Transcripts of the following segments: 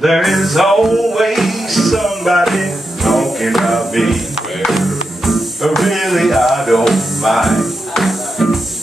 There is always somebody talking about me. But really, I don't mind.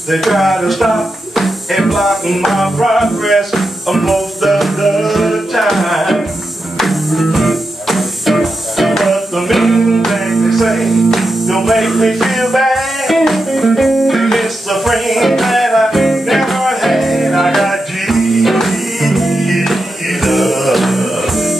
They try to stop and block my progress most make me feel bad. Miss a friend that I never had. I got Jesus,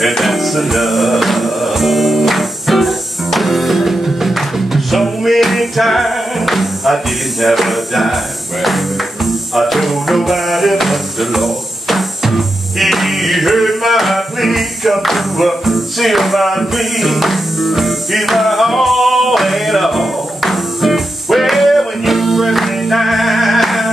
and that's enough. So many times I didn't have a dime. I told nobody but the Lord. He heard my plea, come to uh, see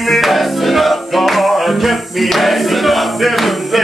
me, that's enough. God kept me, that's enough.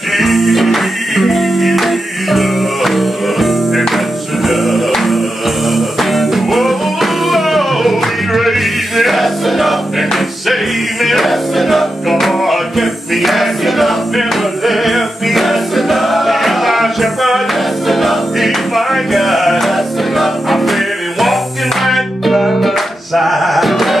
Me, that's enough. And he saved me, that's enough. God kept me, that's enough. Never left me, that's enough. He's my shepherd, that's enough. He's my guide, that's enough. I'm really walking right by my side.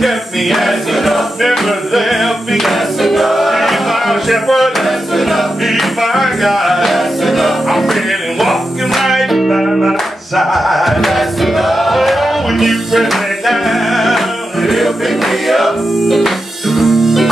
Kept me, that's enough. Never left me, that's enough. He's my shepherd, that's enough. He's my guide, that's enough. I'm really walking right by my side, that's enough. Oh, when you press me down, he'll pick me up.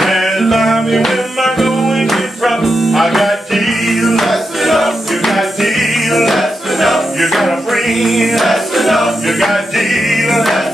And me when my going gets rough, I got Jesus, that's enough. You got Jesus, that's enough. You got a friend, that's enough. You got Jesus, that's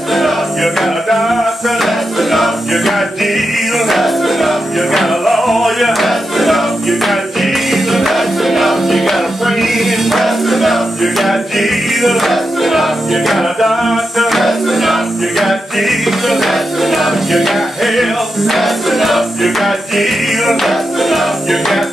You got Jesus, that's enough. You got a lawyer, that's enough. You got Jesus, that's enough. You got a friend, that's enough. You got Jesus, that's enough. You got a doctor, that's enough. You got Jesus, that's enough. You got health, that's enough. You got Jesus, that's enough. You got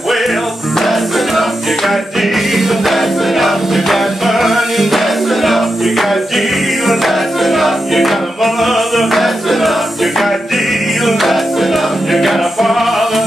got a father.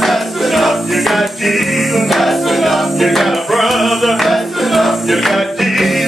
Enough. You got Jesus. That's enough. You got a brother. That's enough. You got Jesus.